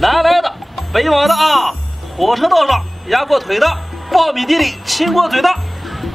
南来的、北往的啊，火车道上压过腿的，苞米地里亲过嘴的，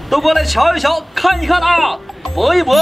都过来瞧一瞧、看一看啊，搏一搏，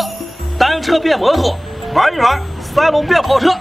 单车变摩托，玩一玩，三轮变跑车。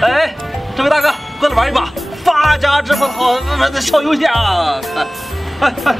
哎，这位大哥，过来玩一把发家致富的好这小游戏啊！哎哎，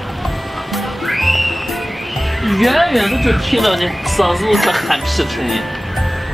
远远的就听到你嗓子里在喊屁的声音，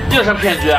这是骗局？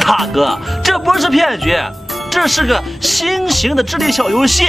大哥，这不是骗局，这是个新型的智力小游戏。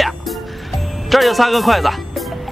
这儿有三根筷子，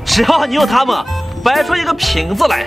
只要你用它们摆出一个品字来，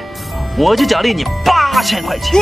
我就奖励你八千块钱。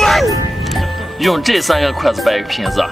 用这三个筷子摆一个品字，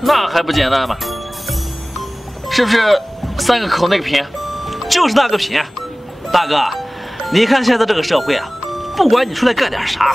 那还不简单吗？是不是三个口那个品？就是那个品。大哥，你看现在这个社会啊，不管你出来干点啥，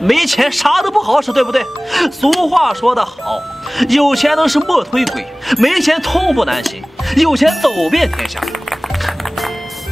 没钱啥都不好使，对不对？俗话说得好，有钱能使磨推鬼，没钱寸步难行，有钱走遍天下。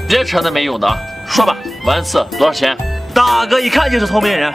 别扯那没用的，说吧，玩次多少钱？大哥一看就是聪明人，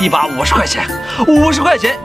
一把五十块钱，五十块钱，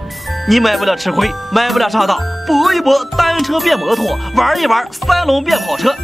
你买不了吃亏，买不了上当，搏一搏，单车变摩托，玩一玩，三轮变跑车。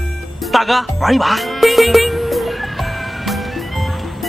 大哥，玩一把。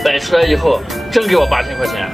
摆出来以后，真给我八千块钱？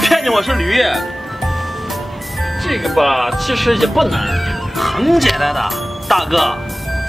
骗你我是驴？这个吧，其实也不难，很简单的。大哥，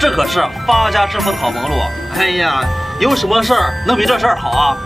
这可是发家致富的好门路。哎呀，有什么事儿能比这事儿好啊？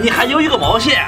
你还犹豫个毛线？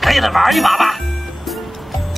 赶紧的玩一把吧。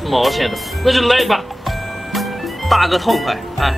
毛线的，那就来一把。大哥痛快，哎。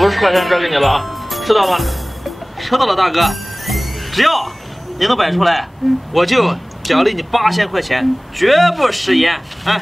五十块钱转给你了啊，知道了吗？收到了，大哥。只要你能摆出来，我就奖励你八千块钱，绝不食言。哎。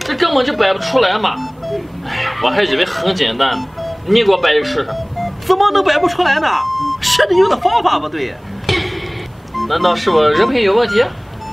这根本就摆不出来嘛！哎呀，我还以为很简单呢。你给我摆一个试试。怎么能摆不出来呢？是你用的方法不对，难道是我人品有问题？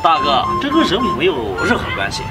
大哥，这跟人品没有任何关系，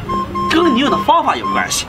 跟你用的方法有关系。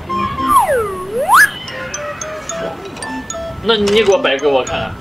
那你给我摆给我看看。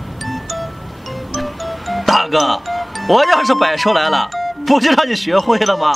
大哥，我要是摆出来了，不就让你学会了吗？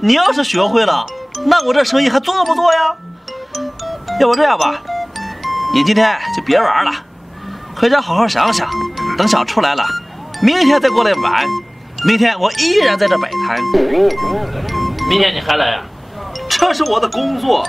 你要是学会了，那我这生意还做不做呀？要不这样吧，你今天就别玩了。回家好好想想，等想出来了，明天再过来玩。明天我依然在这摆摊。明天你还来啊？这是我的工作。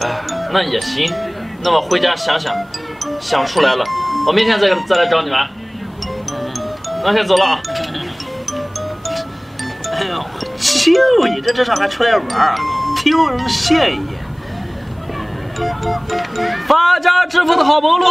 哎，那也行。那我回家想想，想出来了，我明天再再来找你玩。那先走了啊。哎呦，就你这智商还出来玩，丢人现眼。发家致富的好门路，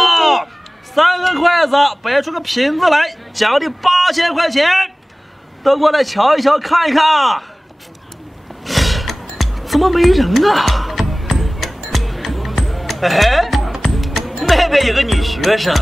三个筷子摆出个瓶子来，奖励八千块钱，都过来瞧一瞧，看一看啊！怎么没人啊？哎，那边有个女学生。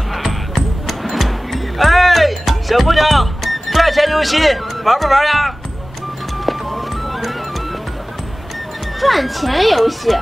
哎，小姑娘，赚钱游戏玩不玩呀？赚钱游戏。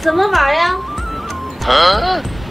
怎么玩呀？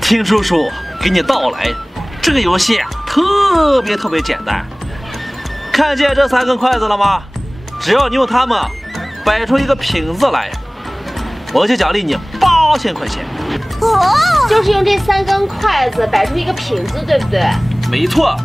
听叔叔给你道来，这个游戏啊特别特别简单。看见这三根筷子了吗？只要你用它们摆出一个品字来，我就奖励你八千块钱。哦，就是用这三根筷子摆出一个品字，对不对？没错。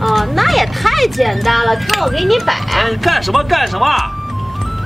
哦，那也太简单了，看我给你摆。干什么干什么？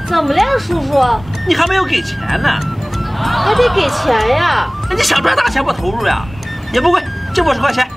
怎么了，叔叔？你还没有给钱呢。还得给钱呀！那你想赚大钱不投入呀？也不贵，就五十块钱。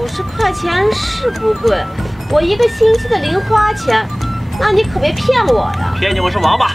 五十块钱是不贵，我一个星期的零花钱，那你可别骗我呀！骗你我是王八。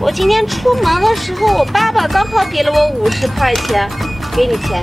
我今天出门的时候，我爸爸刚好给了我五十块钱，给你钱。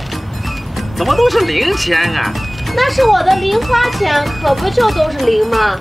怎么都是零钱啊？那是我的零花钱，可不就都是零吗？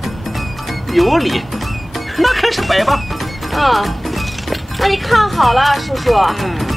有理，那开始摆吧。啊。那你看好了，叔叔。嗯。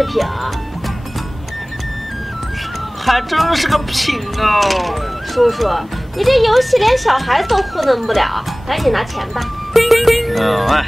叔叔，你看这是不是平？还真是个品啊！叔叔，你这游戏连小孩子都糊弄不了，赶紧拿钱吧。嗯，哎，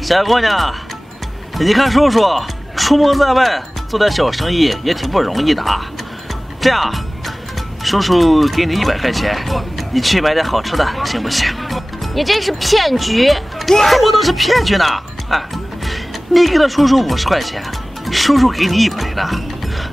小姑娘，你看叔叔出门在外做点小生意也挺不容易的啊。这样，叔叔给你一百块钱，你去买点好吃的，行不行？你这是骗局！怎么能是骗局呢？哎，你给了叔叔五十块钱，叔叔给你一百呢，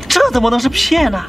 这怎么能是骗呢？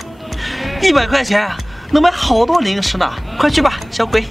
一百块钱能买好多零食呢，快去吧，小鬼！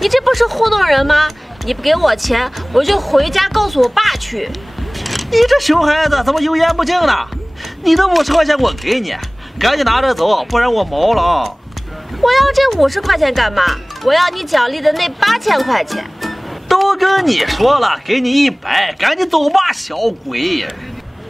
你这不是糊弄人吗？你不给我钱，我就回家告诉我爸去。你这熊孩子怎么油盐不进呢？你的五十块钱我给你，赶紧拿着走，不然我毛了啊！我要这五十块钱干嘛？我要你奖励的那八千块钱。都跟你说了，给你一百，赶紧走吧，小鬼！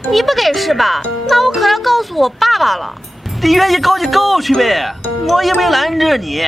你不给是吧？那我可要告诉我爸爸了。你愿意告就告去呗，我也没拦着你。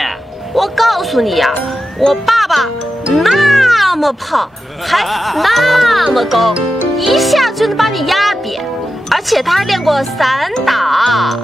我告诉你呀，我爸爸那么胖，还那么高，一下子就能把你压扁，而且他还练过散打。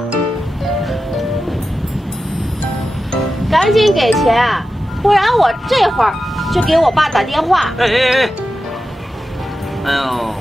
赶紧给钱，不然我这会儿就给我爸打电话。哎哎哎！哎呦，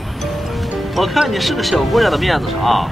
我看你是个小姑娘的面子上啊，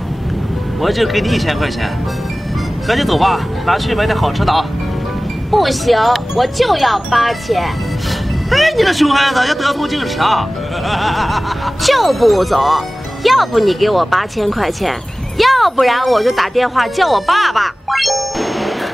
我就给你一千块钱，赶紧走吧，拿去买点好吃的啊。不行，我就要八千。哎，你这熊孩子要得寸进尺啊！就不走，要不你给我八千块钱，要不然我就打电话叫我爸爸。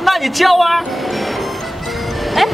那你叫啊！哎，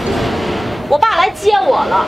我爸来接我了，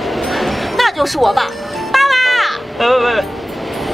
那就是我爸，爸爸。喂喂喂，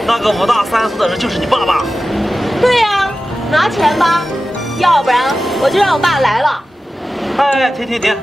那个五大三粗的人就是你爸爸？对呀，拿钱吧，要不然我就让我爸来了。哎，停停停！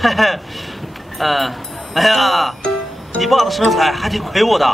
嘿嘿，嗯，哎呀，你爸的身材还挺魁梧的。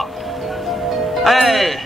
哎，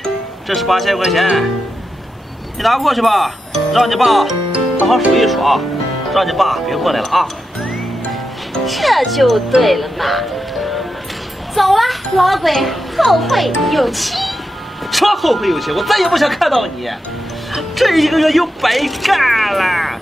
这是八千块钱，你拿过去吧，让你爸好好数一数啊，让你爸别过来了啊。这就对了嘛。老鬼，后会有期。什么后会有期？我再也不想看到你，这一个月又白干了。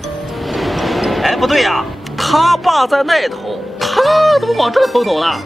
哎，不对呀，他爸在那头，他怎么往这头走了？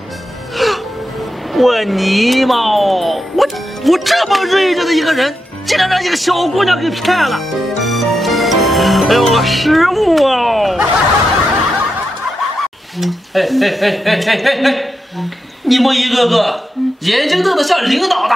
我尼玛！我我这么睿智的一个人，竟然让一个小姑娘给骗了！哎呦，我失误哦！哎哎哎哎哎哎哎！你们一个个眼睛瞪得像领导的，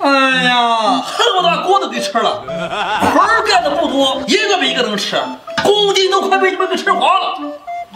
哎呀，恨不得把锅都给吃了。活儿干的不多，一个比一个能吃，公斤都快被你们给吃黄了。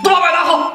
都把碗拿好。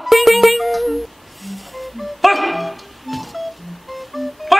哎，哎，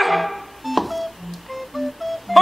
哎，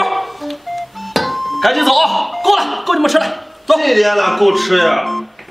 赶紧走啊！够了，够你们吃了，走。这点哪够吃呀？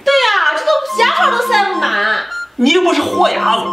对呀、这都牙号都塞不满。你又不是豁牙子。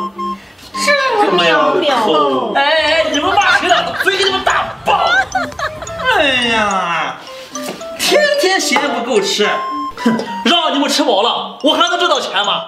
这么样喵哎哎，你们骂谁了？嘴给你们打爆！哎呀，天天嫌不够吃，哼，让你们吃饱了，我还能挣到钱吗？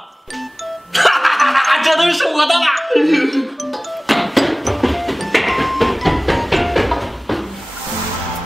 哈哈哈哈，这都是我的了。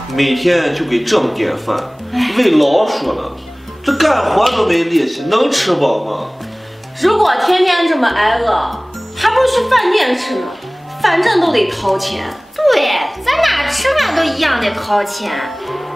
每天就给这么点饭，喂老鼠呢，这干活都没力气，能吃饱吗？如果天天这么挨饿，还不如去饭店吃呢，反正都得掏钱。对，咱哪吃饭都一样得掏钱。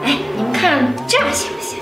哎，你们看这样行不行？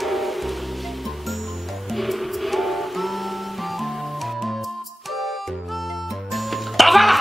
打饭了。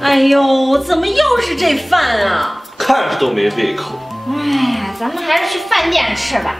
哎呦，怎么又是这饭啊？看着都没胃口。哎，咱们还是去饭店吃吧。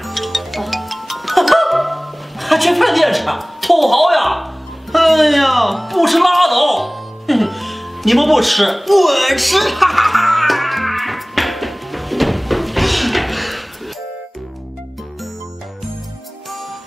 还去饭店吃，土豪呀！哎呀，不吃拉倒。哼，你们不吃，我吃！哈哈哈。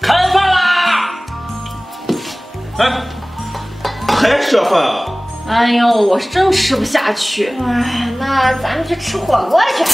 开饭啦！哎，还吃饭啊？哎呦，我是真吃不下去。哎，那咱们去吃火锅去。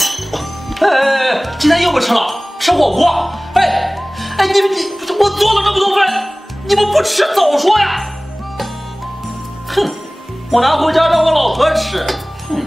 哎哎哎，今天又不吃了，吃火锅。哎哎，你们你我做了这么多饭，你们不吃早说呀。哼，我拿回家让我老婆吃。哼。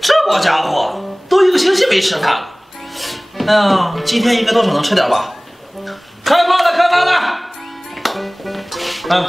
这老家伙都一个星期没吃饭了。哎呀，今天应该多少能吃点吧？开饭了开饭了。哎，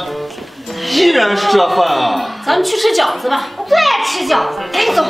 依然是这饭啊。咱们去吃饺子吧，我最爱吃饺子，赶紧走。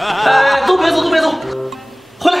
哎，都别走，都别走，回来！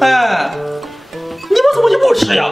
哎，你们怎么就不吃呀？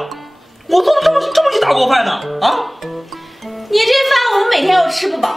我做了这么这么一大锅饭呢！啊，你这饭我们每天又吃不饱。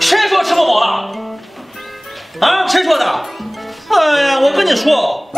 谁说吃不饱了？啊，谁说的？哎呀，我跟你说，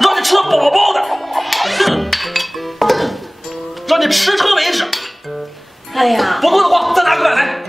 让你吃的饱饱的，哼让你吃撑为止。哎呀，不够的话，再拿个碗来。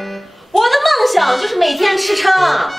就是每天吃撑。啊，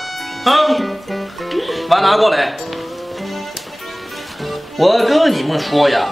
碗拿过来。我跟你们说呀，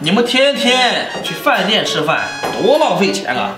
你们天天去饭店吃饭，多浪费钱啊！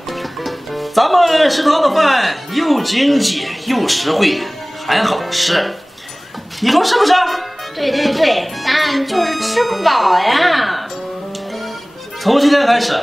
咱们食堂的饭又经济又实惠，还好吃，你说是不是？对对对，但就是吃不饱呀。从今天开始，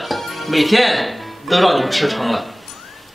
每天都让你们吃撑了。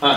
嗯，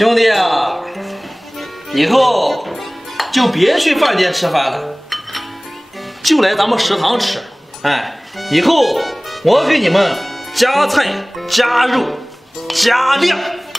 兄弟啊，以后就别去饭店吃饭了，就来咱们食堂吃。哎，以后我给你们加菜、加肉、加量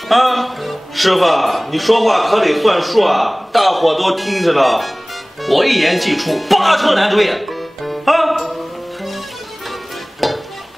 啊！师傅，你说话可得算数啊，大伙都听着呢。我一言既出，八车难追啊！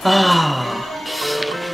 啊！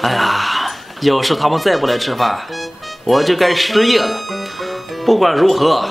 哎呀，要是他们再不来吃饭，我就该失业了。不管如何，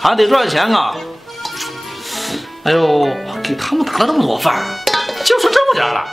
还得赚钱啊！哎呦，给他们打了那么多饭，就剩这么点了，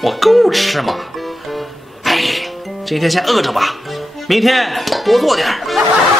我够吃吗？哎，今天先饿着吧，明天多做点儿。